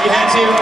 Take your hands here. Hey,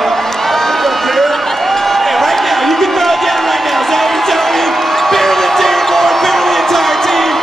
right now, you can throw it down right now. Is that what you're telling me? Better than Darren Moore, better the entire team.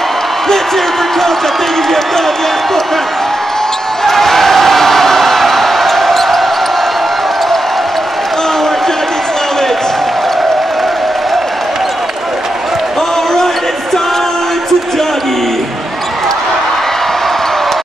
Let's hear it for Coach.